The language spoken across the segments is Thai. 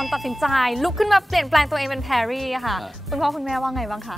อนตัดสินใจ ลุกขึ้นมาเปลี่ยนแปลงตัวเองเป็นแพรรี่ค่ะ คุณพ่อคุณแม่ว่าไงบ้างคะ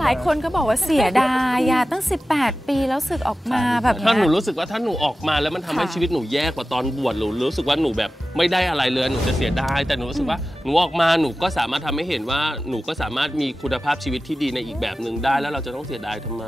หลายคนก็บอกว่าเสียดายอะตั้ง 18 ปีแล้วสึกออกมาแบบถ้าหนูรู้สึกว่าถ้าหนูออกมาแล้วมันทำให้ชีวิตหนูแย่กว่าตอนบวชหนูรู้สึกว่าหนูแบบไม่ได้อะไรเลยหนูจะเสียดายแต่หนูรู้สึกว่าหนูออกมาหนูก็สามารถทำให้เห็นว่าหนูก็สามารถมีคุณภาพชีวิตที่ดีในอีกแบบหนึ่งได้ แล้วเราจะต้องเสียดายทำไม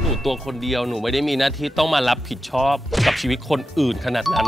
หนูตัวคนเดียวหนูไม่ได้มีหน้าที่ต้องมารับผิดชอบกับชีวิตคนอื่นขนาดนั้น